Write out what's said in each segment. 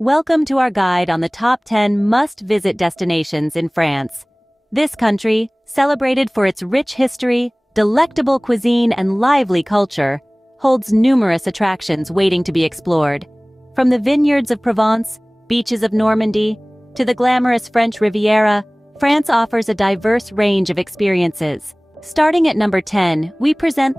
Welcome to our guide on the top 10 must-visit destinations in France. This country, celebrated for its rich history, delectable cuisine and lively culture, holds numerous attractions waiting to be explored. From the vineyards of Provence, beaches of Normandy, to the glamorous French Riviera, France offers a diverse range of experiences. Starting at number 10, we present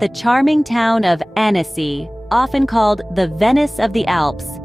the charming town of Annecy, often called the Venice of the Alps.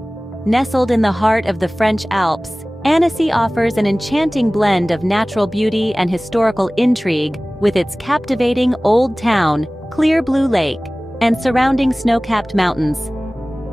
Nestled in the heart of the French Alps, Annecy offers an enchanting blend of natural beauty and historical intrigue with its captivating old town, clear blue lake, and surrounding snow-capped mountains.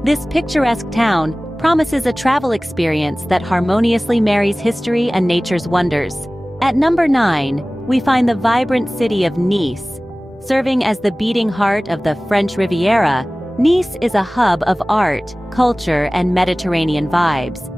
This picturesque town promises a travel experience that harmoniously marries history and nature's wonders. At number 9, we find the vibrant city of Nice. Serving as the beating heart of the French Riviera, Nice is a hub of art, culture, and Mediterranean vibes.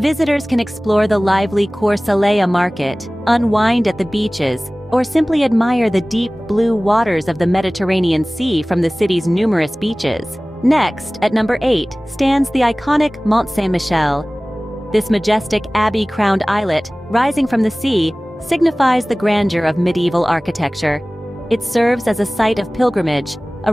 Visitors can explore the lively Cours Saleya market, unwind at the beaches, or simply admire the deep blue waters of the Mediterranean Sea from the city's numerous beaches. Next, at number 8, stands the iconic Mont Saint-Michel. This majestic abbey-crowned islet, rising from the sea, signifies the grandeur of medieval architecture. It serves as a site of pilgrimage, a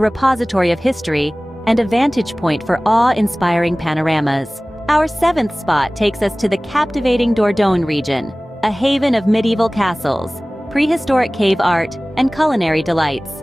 repository of history, and a vantage point for awe-inspiring panoramas. Our seventh spot takes us to the captivating Dordogne region, a haven of medieval castles, prehistoric cave art, and culinary delights.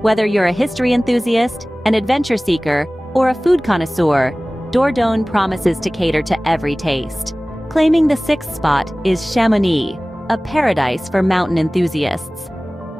Whether you're a history enthusiast, an adventure seeker, or a food connoisseur, Dordogne promises to cater to every taste. Claiming the sixth spot is Chamonix, a paradise for mountain enthusiasts.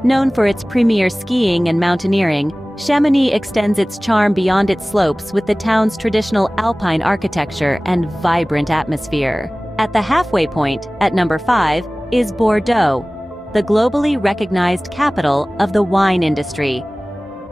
Known for its premier skiing and mountaineering, Chamonix extends its charm beyond its slopes with the town's traditional alpine architecture and vibrant atmosphere. At the halfway point, at number 5, is Bordeaux, the globally recognized capital of the wine industry.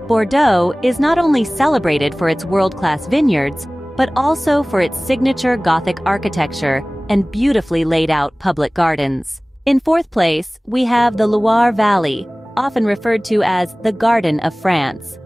Bordeaux is not only celebrated for its world-class vineyards, but also for its signature Gothic architecture and beautifully laid out public gardens. In fourth place, we have the Loire Valley, often referred to as the Garden of France.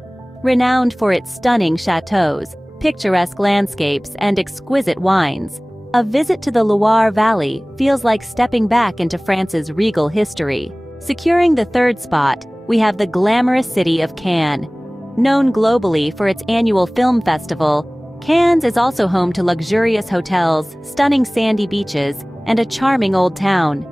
Renowned for its stunning chateaus, picturesque landscapes, and exquisite wines, a visit to the Loire Valley feels like stepping back into France's regal history. Securing the third spot, we have the glamorous city of Cannes. Known globally for its annual film festival, Cannes is also home to luxurious hotels, stunning sandy beaches, and a charming old town.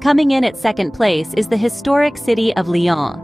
Coming in at second place is the historic city of Lyon.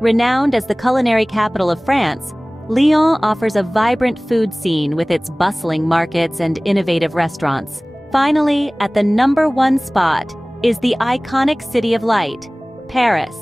Renowned as the culinary capital of France, Lyon offers a vibrant food scene with its bustling markets and innovative restaurants. Finally, at the number one spot is the iconic City of Light, Paris.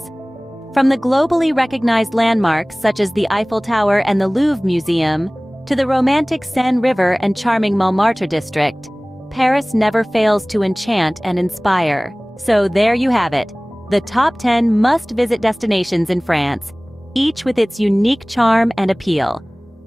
From the globally recognized landmarks such as the Eiffel Tower and the Louvre Museum, to the romantic Seine River and charming Montmartre district, Paris never fails to enchant and inspire. So there you have it, the top 10 must-visit destinations in France, each with its unique charm and appeal.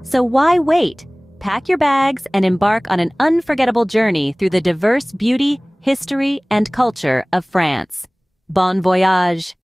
So why wait? Pack your bags and embark on an unforgettable journey through the diverse beauty, history, and culture of France. Bon voyage!